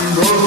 Lord.